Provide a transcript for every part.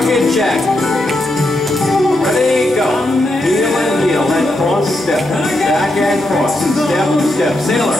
Crooked Jack. Ready, go. Heel and heel and cross step. Back and cross. Step, step. Sailor.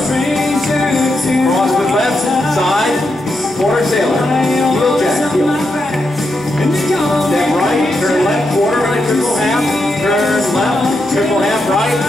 Cross with left, side, quarter sailor. Heel jack, heel. Step right, turn left, quarter, and triple half. Turn left, triple half right.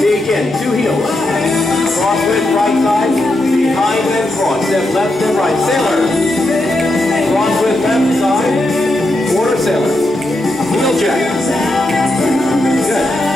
Begin, two heels. Cross with right side, behind and cross. Step left and right. Sailor. Cross with left side, quarter sailor. Heel jack. Good.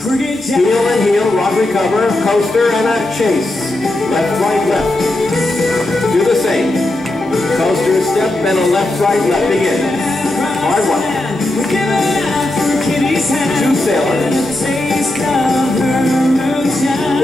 Heel and heel, rock recover, coaster, and a chase. Left, right, left. Do the same. Coaster, step, and a left, right, left. Begin. Hard one. Two sailors.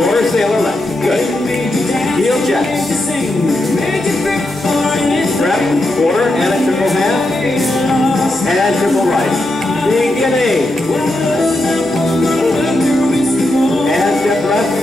Quarter sailor left. Good. Heel jacks. Prep, quarter, and a triple half. And a triple right. Beginning.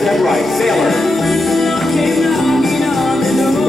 Step right. Sailor.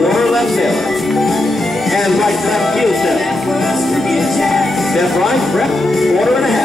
Quarter left sailor. And right left heel step. Step right, prep, quarter and a half.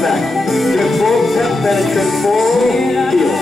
Back. Triple, step, and a triple, heel.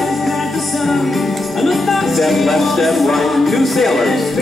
Step left, step right, two sailors.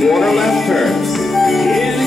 Quarter left turn.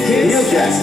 Heel jack.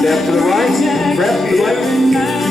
Step to the right, prep to left.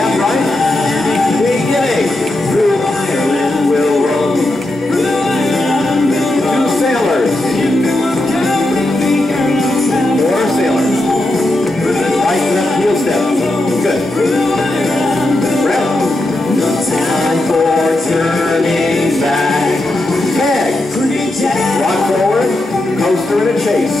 Coaster and a chase.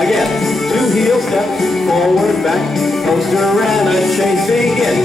Again. Two heel steps. Forward, back. Coaster and a chase. Begin.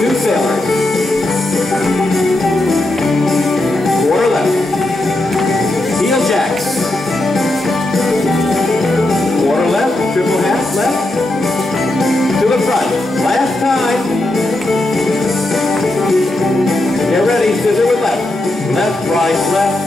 Two sailors. Quarter left. Heel jacks. Quarter left, triple half left. To the front. Last time. Get ready, scissor with left. Left, right, left.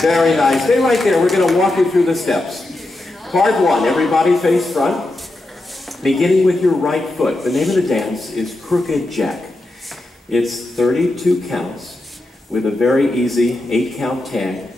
Very nice. Stay right there. We're going to walk you through the steps. Part one, everybody face front. Beginning with your right foot. The name of the dance is Crooked Jack. It's 32 counts with a very easy eight count tag.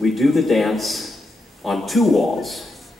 We do the dance on two walls.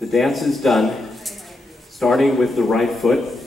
The dance is done starting with the right foot.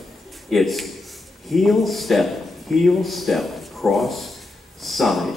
It's heel step, heel step, cross, side.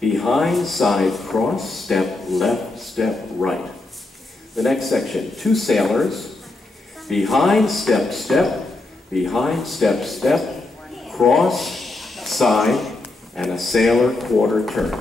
Behind, side, cross, step, left, step, right. The next section, two sailors. Behind, step, step, behind, step, step, cross, side, and a sailor quarter turn.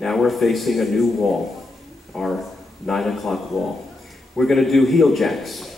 Now we're facing a new wall, our nine o'clock wall. We're going to do heel jacks.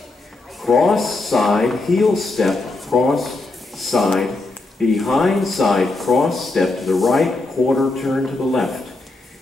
Cross, side, heel step, cross, side, behind, side, cross, step to the right, quarter turn to the left.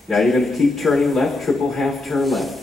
Now you're going to keep turning left, triple half turn left.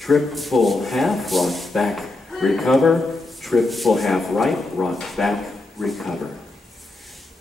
Triple half, rock back, recover, triple half right, rock back, recover.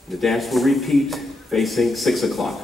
The dance will repeat facing six o'clock.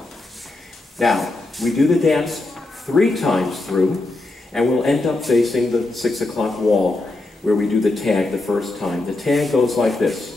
Now, We do the dance three times through, and we'll end up facing the six o'clock wall where we do the tag the first time. The tag goes like this.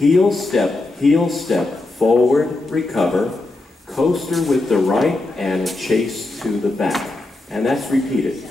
Heel step, heel step, forward, recover, coaster with the right, and chase to the back. And that's repeated.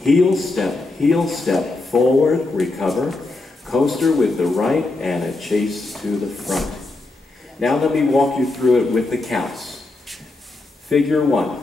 Heel step, heel step, forward, recover, coaster with the right, and a chase to the front. Now let me walk you through it with the counts. Figure one.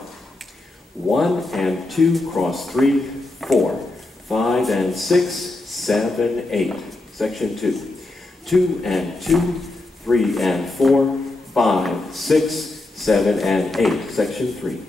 One and two, cross three, four, five and six, seven, eight. Section two. Two and two, three and four, five, six, seven and eight. Section three.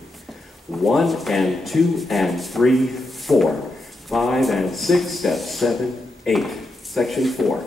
One and two and three, four, five and six, step seven, eight. Section four.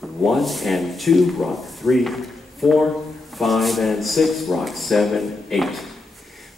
One and two, rock three, four, five and six, rock seven, eight.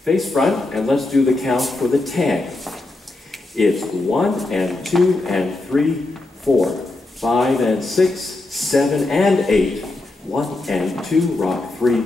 Face front, and let's do the count for the tag. It's one and two and three, four, five and six, seven and eight. One and two, rock three,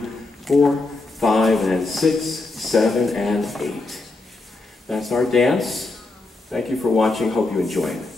four, five and six, seven and eight. That's our dance. Thank you for watching. Hope you enjoy it.